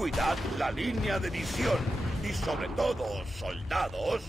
Cuidad la línea de visión y sobre todo, soldados,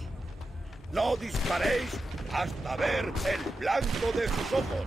no disparéis hasta ver el blanco de sus ojos.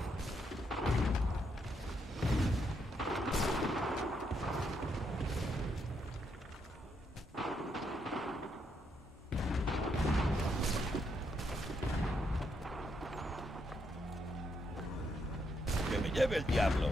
Que me lleve el diablo.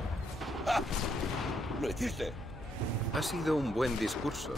¡Ah! Lo hiciste. Ha sido un buen discurso.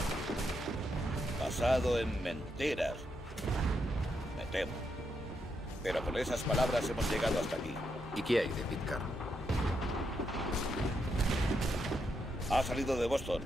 Basado en mentiras. Me temo. Pero con esas palabras hemos llegado hasta aquí. ¿Y qué hay de Pitcairn? Ha salido de Boston.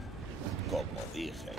Como dije.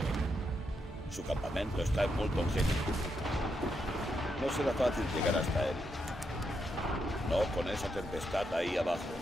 Su campamento está en Multon City. No será fácil llegar hasta él. No con esa tempestad ahí abajo.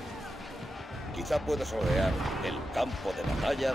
Quizá puedas rodear el campo de batalla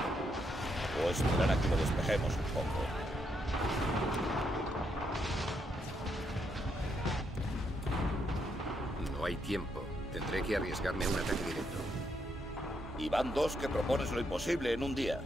o esperar a que lo despejemos un poco. No hay tiempo. Tendré que arriesgarme a un ataque directo. Y van dos que propones lo imposible en un día.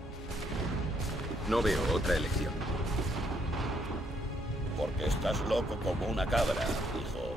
No veo otra elección. Porque estás loco como una cabra, hijo.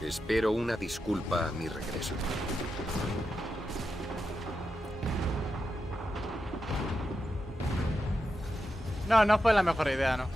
Espero una disculpa a mi regreso. No, no fue la mejor idea, ¿no?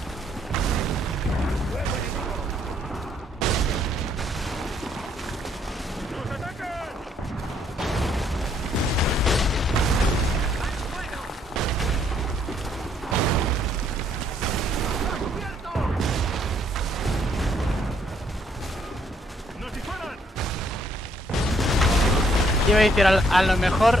A decir a lo mejor...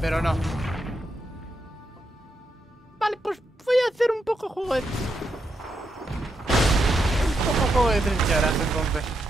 Pero no. Vale, pues voy a hacer un poco juego de... Un poco juego de trincheras entonces.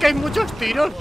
Que hay muchos tiros.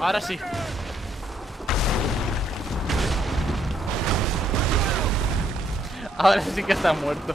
Ahora sí. Ahora sí que está muerto.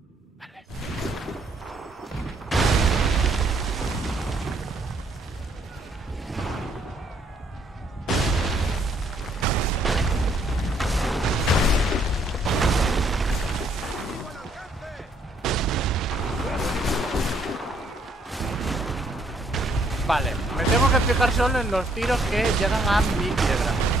Fijar solo en los tiros que llegan a mi piedra.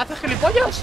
¿Qué haces, gilipollas?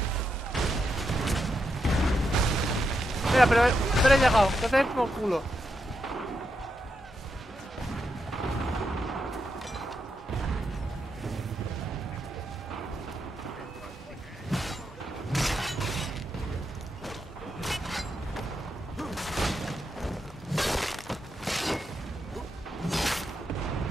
Mira, pero, pero he llegado. ¿Qué haces por culo?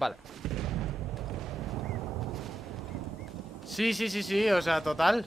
Vale. Sí, sí, sí, sí, o sea, total.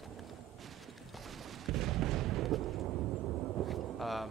Ah,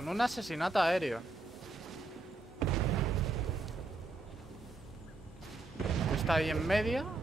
con un asesinato aéreo. Está ahí en medio.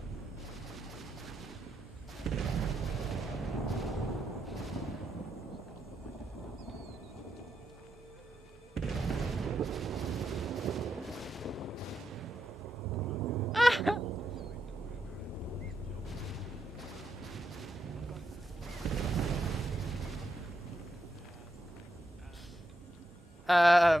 Eh,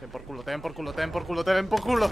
Ten por culo, ten por culo, ten por culo, ten por culo.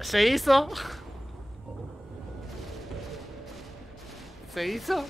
Se hizo. Se hizo.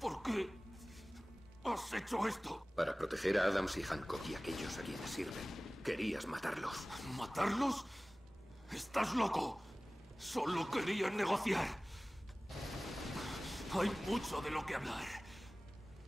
¿Por qué has hecho esto? Para proteger a Adams y Hancock y aquellos a quienes sirven. Querías matarlos. ¿Matarlos? Estás loco. Solo querían negociar. Hay mucho de lo que hablar.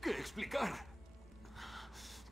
Que explicar.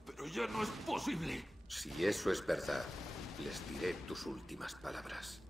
Pero ya no es posible. Si eso es verdad, les diré tus últimas palabras.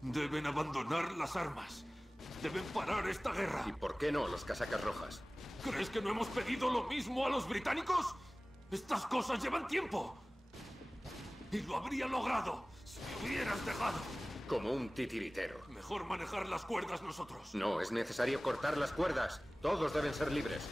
Deben abandonar las armas. Deben parar esta guerra. ¿Y por qué no los casacas rojas? ¿Crees que no hemos pedido lo mismo a los británicos? Estas cosas llevan tiempo. Y lo habría logrado si me hubieras dejado. Como un titiritero. Mejor manejar las cuerdas nosotros. No, es necesario cortar las cuerdas. Todos deben ser libres.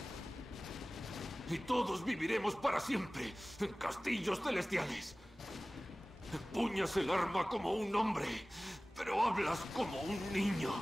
Y todos viviremos para siempre en castillos celestiales. Empuñas el arma como un hombre, pero hablas como un niño.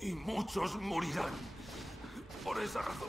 Y muchos morirán. Por esa razón.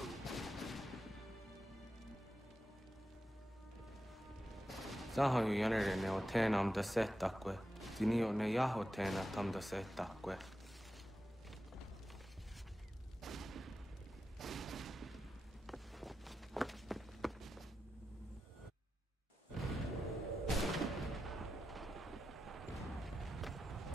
Sahoin jänerene o teenam da settakwe. Tini on ne jaho teena tam da settakwe.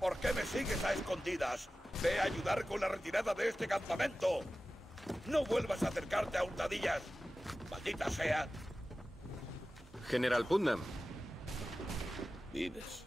¿Por qué me sigues a escondidas? Ve a ayudar con la retirada de este campamento. No vuelvas a acercarte a hurtadillas. Maldita sea. General Putnam, Vives.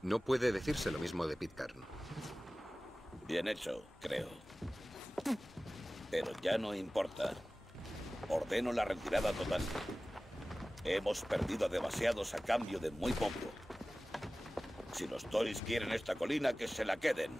no puede decirse lo mismo de Pitcairn. Bien hecho, creo. Pero ya no importa. Ordeno la retirada total. Hemos perdido demasiados a cambio de muy poco. Si los Tories quieren esta colina, que se la queden.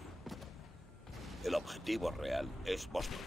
El objetivo real es Boston.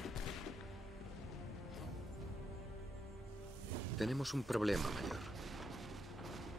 Tenemos un problema mayor.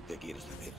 ¿Qué quieres decir?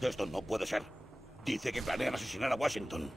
Esto no puede ser. Dice que planean asesinar a Washington.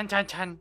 Chan, chan, chan.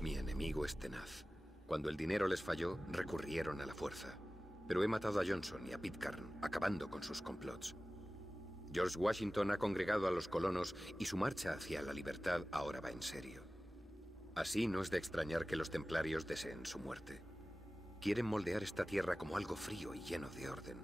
Mi enemigo es tenaz. Cuando el dinero les falló, recurrieron a la fuerza. Pero he matado a Johnson y a Pitcairn, acabando con sus complots. George Washington ha congregado a los colonos y su marcha hacia la libertad ahora va en serio. Así no es de extrañar que los templarios deseen su muerte. Quieren moldear esta tierra como algo frío y lleno de orden,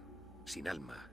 sin alma.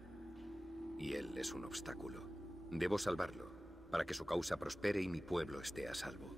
Y él es un obstáculo. Debo salvarlo, para que su causa prospere y mi pueblo esté a salvo.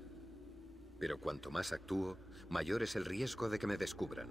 Pero cuanto más actúo, mayor es el riesgo de que me descubran.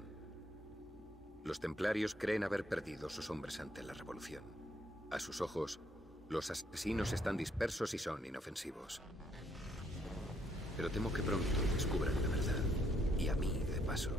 Los templarios creen haber perdido sus hombres ante la revolución. A sus ojos, los asesinos están dispersos y son inofensivos. Pero temo que pronto descubran la verdad. Y a mí, de paso.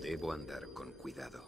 Debo andar con cuidado.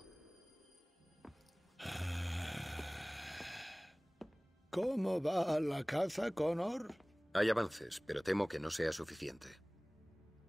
¿Cómo va la caza, Connor? Hay avances, pero temo que no sea suficiente.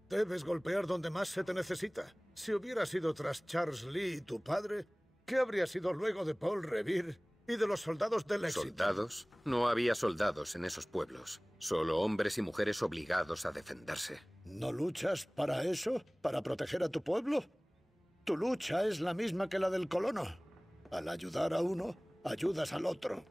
Debes golpear donde más se te necesita. Si hubiera sido tras Charles Lee y tu padre, ¿qué habría sido luego de Paul Revere y de los soldados del éxito? ¿Soldados? No había soldados en esos pueblos. Solo hombres y mujeres obligados a defenderse. ¿No luchas para eso? ¿Para proteger a tu pueblo? Tu lucha es la misma que la del colono. Al ayudar a uno, ayudas al otro.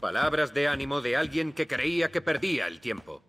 Palabras de ánimo de alguien que creía que perdía el tiempo.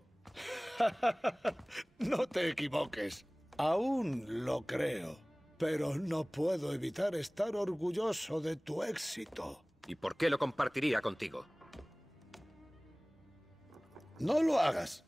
no te equivoques. Aún lo creo. Pero no puedo evitar estar orgulloso de tu éxito. ¿Y por qué lo compartiría contigo? No lo hagas.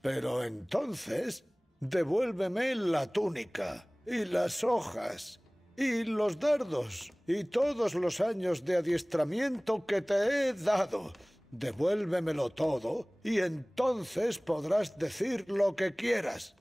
Pero entonces, devuélveme la túnica y las hojas y los dardos y todos los años de adiestramiento que te he dado. Devuélvemelo todo y entonces podrás decir lo que quieras.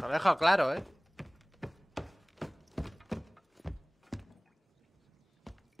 Lo dejo claro, ¿eh?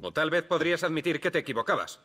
O tal vez podrías admitir que te equivocabas.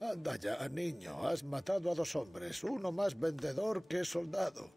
Anda ya, niño. Has matado a dos hombres, uno más vendedor que soldado.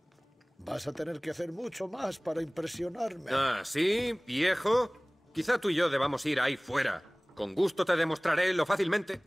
Vas a tener que hacer mucho más para impresionarme. Ah, ¿sí? ¿Viejo? Quizá tú y yo debamos ir ahí fuera. Con gusto te demostraré lo fácilmente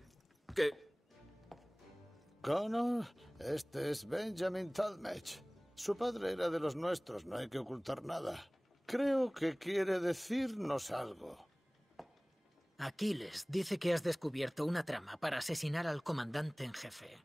que... Connor, este es Benjamin Talmage. Su padre era de los nuestros, no hay que ocultar nada. Creo que quiere decirnos algo. Aquiles dice que has descubierto una trama para asesinar al comandante en jefe.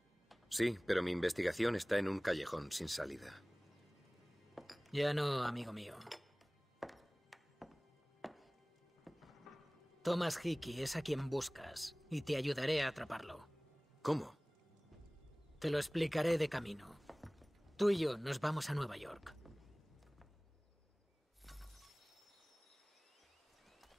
Sí, pero mi investigación está en un callejón sin salida. Ya no, amigo mío. Thomas Hickey es a quien buscas y te ayudaré a atraparlo. ¿Cómo? Te lo explicaré de camino. Tú y yo nos vamos a Nueva York.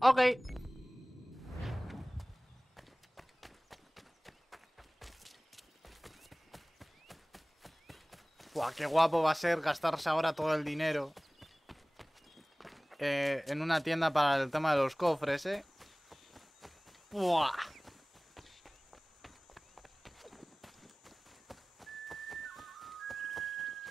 Ok. Buah, qué guapo va a ser gastarse ahora todo el dinero eh, en una tienda para el tema de los cofres, ¿eh? Buah.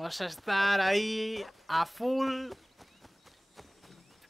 Vamos a estar ahí a full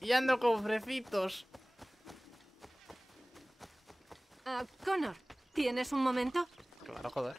pillando cofrecitos. Ah, Connor, ¿tienes un momento? Claro, joder.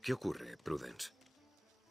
¿Qué ocurre, Prudence?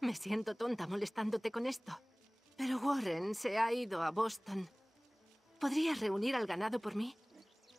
Me siento tonta molestándote con esto. Pero Warren se ha ido a Boston. ¿Podrías reunir al ganado por mí?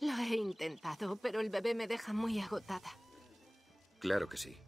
Lo he intentado, pero el bebé me deja muy agotada. Claro que sí.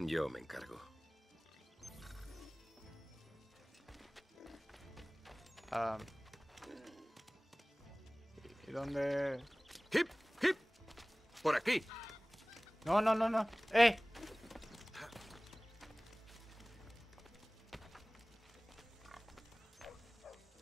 Yo me encargo. Ah. ¿Y dónde...? ¡Hip! ¡Hip! Por aquí. No, no, no, no. ¡Eh!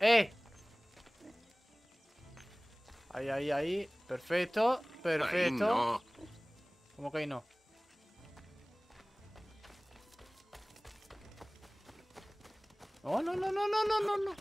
¡Eh! Ahí, ahí, ahí. Perfecto, perfecto. Ahí no. ¿Cómo que ahí no? No, no, no, no, no, no, no, no.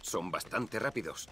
Son bastante rápidos.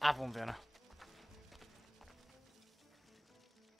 Ha funcionado.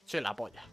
Sí, la polla.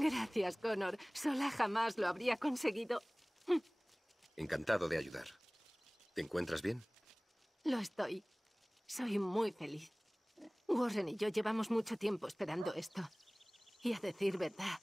Gracias, Connor. Sola jamás lo habría conseguido. Encantado de ayudar. ¿Te encuentras bien? Lo estoy. Soy muy feliz. Warren y yo llevamos mucho tiempo esperando esto. Y a decir verdad,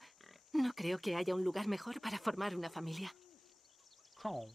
no creo que haya un lugar mejor para formar una familia. Oh.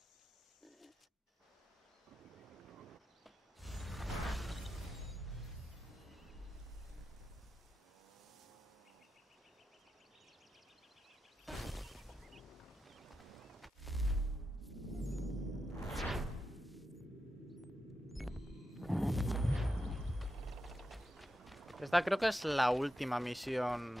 Esta creo que es la última misión.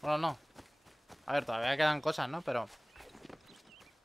Bueno, no. A ver, todavía quedan cosas, ¿no? Pero...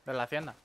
De la hacienda.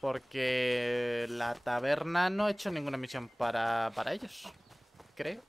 Porque la taberna no ha hecho ninguna misión para, para ellos. Creo.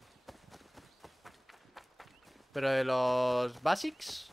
Pero de los basics...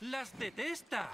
¡Las detesta!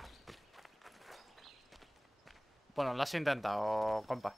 Bueno, lo has intentado, compa.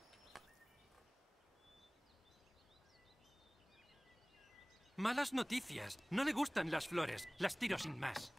Malas noticias. No le gustan las flores. Las tiro sin más.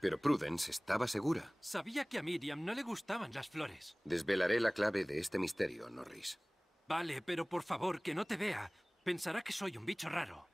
Pero Prudence estaba segura. Sabía que a Miriam no le gustaban las flores. Desvelaré la clave de este misterio, Norris. Vale, pero por favor, que no te vea. Pensará que soy un bicho raro.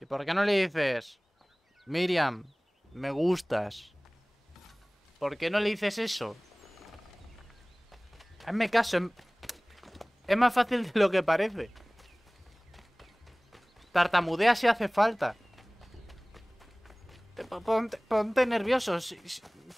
¿Y por qué no le dices? Miriam, me gustas. ¿Por qué no le dices eso? Hazme caso. em- Es más fácil de lo que parece. Tartamudea si hace falta. Te- po- Ponte, ponte nervioso.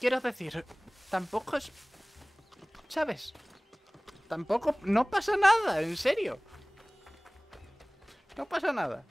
Quiero decir, tampoco es... ¿Sabes? Tampoco... No pasa nada, en serio. No pasa nada.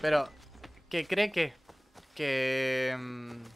Pero, ¿qué cree que? Que... mm,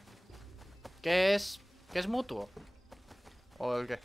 ¿Qué es? ¿Qué es mutuo? ¿O el qué?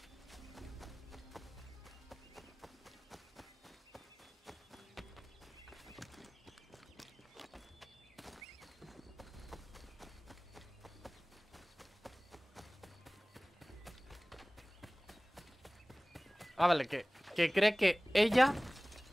Ah, que, que cree que ella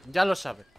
ya lo sabe.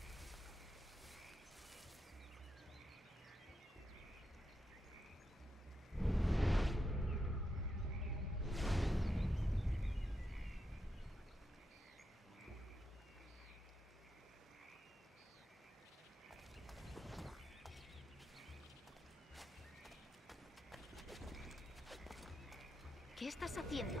¿Qué estás haciendo?